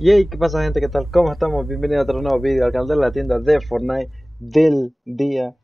Y hey, ¿qué pasa gente? ¿Qué tal? ¿Cómo estamos? Bienvenidos a otro nuevo vídeo al canal de la tienda de Fortnite del día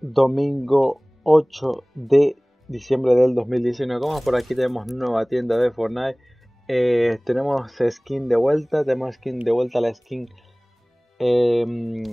domingo 8 de diciembre del 2019. Como por aquí tenemos nueva tienda de Fortnite. Eh, tenemos skin de vuelta, tenemos skin de vuelta la skin em,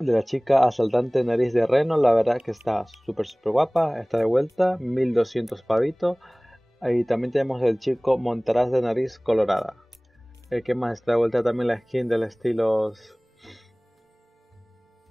de la chica asaltante nariz de reno. La verdad que está súper súper guapa. Está de vuelta, 1200 pavitos. Ahí también tenemos el chico Montaraz de nariz colorada. El que más está de vuelta también la skin del estilo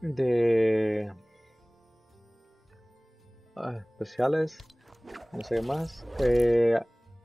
de ah, especiales. No sé qué más. Eh,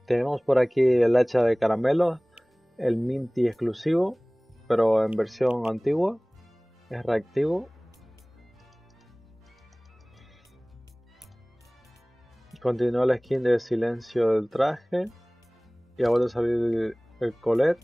tenemos por aquí el hacha de caramelo, el Minty exclusivo, pero en versión antigua. Es reactivo. Continúa la skin de silencio del traje. Y ahora a salir el colet.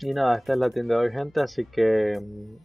Y nada, esta es la tienda de hoy gente, así que... Mm,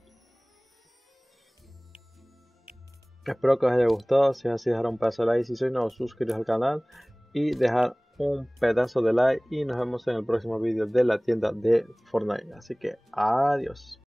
espero que os haya gustado, si es así dejar un pedazo de like, si sois nuevo suscribiros al canal y dejar un pedazo de like y nos vemos en el próximo vídeo de la tienda de Fortnite. Así que adiós.